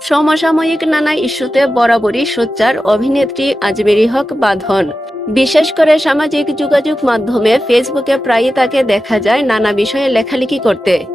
সমসাময়িক নানা ইস্যুতে বরাবরই সোচ্চার অভিনেত্রী আজমেরি হক বাঁধন। বিশেষ করে সামাজিক যোগাযোগ মাধ্যমে ফেসবুকে প্রায়ই তাকে দেখা যায় নানা বিষয়ে লেখালেখি করতে।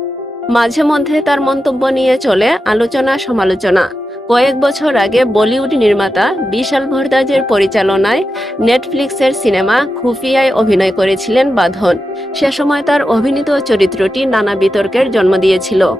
মাঝে মধ্যে তার মন্তব্য নিয়ে চলে আলোচনা সমালোচনা। কয়েক বছর আগে বলিউড নির্মাতা বিশাল ভরদাজের পরিচালনায় নেটফ্লিক্সের সিনেমা খুফিয়ায় অভিনয় করেছিলেন বাঁধন। সে সময় তার অভিনীত চরিত্রটি নানা বিতর্কের জন্ম দিয়েছিল।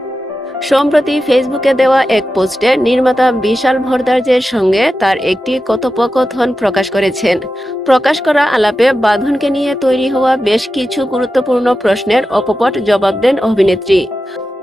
সম্প্রতি ফেসবুকে দেওয়া এক পোস্টে নির্মাতা বিশাল ভরদার্জের সঙ্গে তার একটি কথোপকথন প্রকাশ করেছেন। প্রকাশ করা আলাপে বাঁধনকে নিয়ে তৈরি হওয়া বেশ কিছু গুরুত্বপূর্ণ প্রশ্নের অপপট জবাব দেন অভিনেত্রী।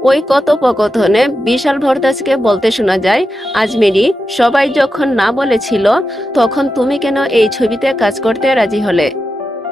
ওই কথোপকথনে বিশাল ভরদাসকে বলতে শোনা যায় আজমেরি সবাই যখন না বলেছিল, তখন তুমি কেন এই ছবিতে কাজ করতে রাজি হলে?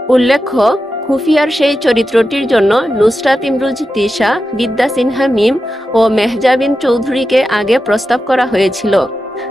উল্লেখ্য খুফিয়ার সেই চরিত্রটির জন্য নুসরাত ইমরুজ, তিশা, বিদ্যা সিনহা, মিম ও মেহজাবিন চৌধুরীকে আগে প্রস্তাব করা হয়েছিল।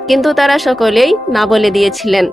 কিন্তু তারা সকলেই না বলে দিয়েছিলেন।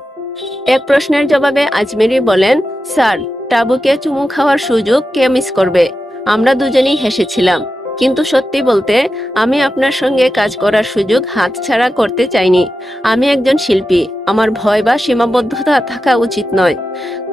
এক প্রশ্নের জবাবে আজমেরি বলেন, স্যার, টাবুকে চুমু খাওয়ার সুযোগ কে মিস করবে? আমরা দুজনেই হেসেছিলাম। কিন্তু সত্যি বলতে, আমি আপনার সঙ্গে কাজ করার সুযোগ হাতছাড়া করতে চাইনি। আমি একজন শিল্পী। আমার ভয় বা সীমাবদ্ধতা থাকা উচিত নয়।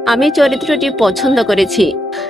আমি চরিত্রটি পছন্দ করেছি।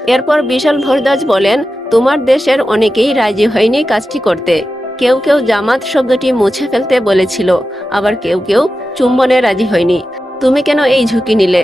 এরপর বিশাল ভরদাস বলেন, তোমার দেশের অনেকেই রাজি হয়নি কাজটি করতে। কেউ কেউ জামাত শব্দটি মুছে ফেলতে বলেছিল, আবার কেউ কেউ চুম্বনে রাজি হয়নি। তুমি কেন এই ঝুঁকি নিলে?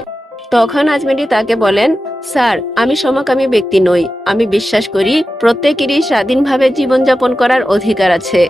তখন আজমেরি তাকে বলেন, স্যার, আমি সমকামী ব্যক্তি নই। আমি বিশ্বাস করি প্রত্যেকেরই স্বাধীনভাবে জীবনযাপন করার অধিকার আছে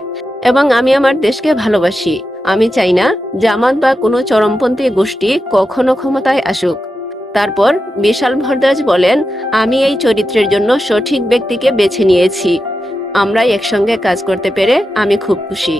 এবং আমি আমার দেশকে ভালোবাসি। আমি চাই না জামাত বা কোনো চরমপন্থী গোষ্ঠী কখনো ক্ষমতায় আসুক। তারপর বিশাল ভরদ্বাজ বলেন, আমি এই চরিত্রের জন্য সঠিক ব্যক্তিকে বেছে নিয়েছি। আমরা একসঙ্গে কাজ করতে পেরে আমি খুব খুশি।